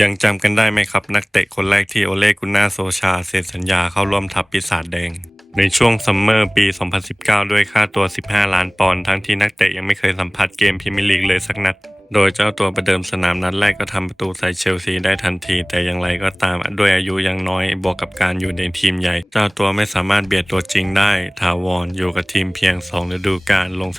ยังจำกันได้ไหมครับ นักเตะคนแรกที่โอเลกุน่าโซชาเซ็นสัญญาเข้าร่วมทัพปีศาจแดง ในช่วงซัมเมอร์ปี 2019 ด้วยค่าตัว 15 ล้านปอนด์ทั้งที่นักเตะยังไม่เคยสัมผัสเกมพรีเมียร์ลีกเลยสักนัด โดยเจ้าตัวประเดิมสนามนัดแรกก็ทำประตูใส่เชลซีได้ทันที แต่อย่างไรก็ตามด้วยอายุยังน้อยบวกกับการอยู่ในทีมใหญ่ เจ้าตัวไม่สามารถเบียดตัวจริงได้ ถาวรอยู่กับทีมเพียง 2 ฤดูกาลลง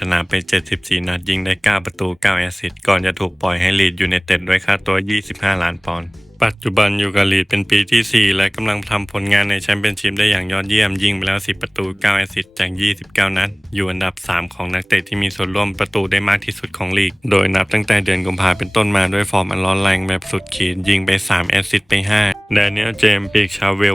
สนามไป 74 นัดยิงได้ 9 ประตู 9 แอสซิสต์ก่อนจะถูกปล่อยให้ลีดยูไนเต็ดด้วยค่าตัว 25 ล้านปอนด์ ปัจจุบันอยู่กับลีดเป็นปีที่ 4 และกำลังทำผลงานในแชมเปี้ยนชิพได้อย่างยอดเยี่ยมยิงไปแล้ว 10 ประตู 9 แอสซิสต์จาก 29 นัด อยู่อันดับ 3 ของนักเตะที่มีส่วนร่วมประตูได้มากที่สุดของลีก โดยนับตั้งแต่เดือนกุมภาเป็นต้นมาด้วยฟอร์มอันร้อนแรงแบบสุดขีด ยิงไป 3 แอสซิสต์ไป 5 แดเนียลเจมส์ปีกชาวเวล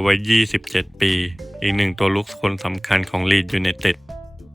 วัย 27 ปี อีกหนึ่งตัวลุกคนสำคัญของลีดยูไนเต็ด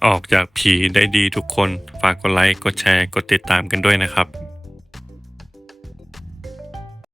ออกจากผีได้ดีทุกคนฝากกดไลค์กดแชร์กดติดตามกันด้วยนะครับ